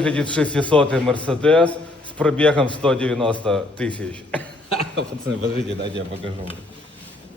Выглядит 600 Мерседес с пробегом 190 тысяч. Пацаны, подождите, дайте я покажу.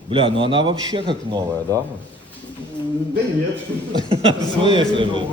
Бля, ну она вообще как новая, да? Да нет. В смысле, бля?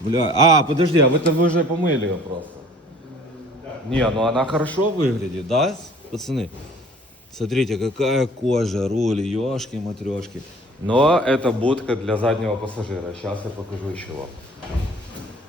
Бля, а, подожди, а это вы уже помыли ее просто? Не, ну она хорошо выглядит, да, пацаны? Смотрите, какая кожа, руль, ёшки, матрешки. Но это будка для заднего пассажира. Сейчас я покажу еще.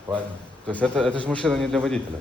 Правильно? То есть это, это же машина не для водителя.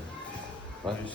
Правильно?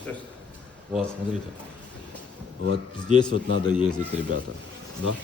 Вот, смотрите. Вот здесь вот надо ездить, ребята. Да?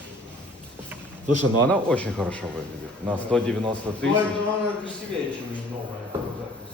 Слушай, ну она очень хорошо выглядит. На 190 тысяч. Ну, она красивее, чем новая.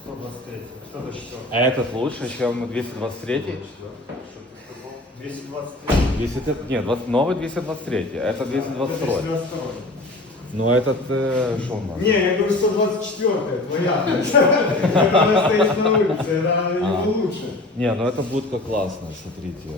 123. 124. А этот лучше, чем 223? 223. 200, нет, 20 новый 223, а это 222. 222. Ну этот, э, что у нас? Не, я говорю 124, твоя. Это она стоит на улице, это не лучше. Не, ну это будка классная, смотрите.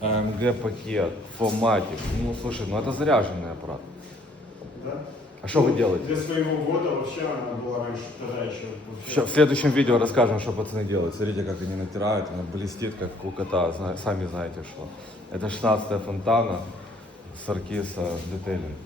AMG пакет, фоматик. Ну слушай, ну это заряженный аппарат. Да? А что вы делаете? Для своего года вообще она была раньше, тогда еще. вообще. Ща- в следующем видео расскажем, что пацаны делают. Смотрите, как они натирают, она блестит, как у кота, Зна- сами знаете что. Это 16 фонтана с Аркиса детейлинг.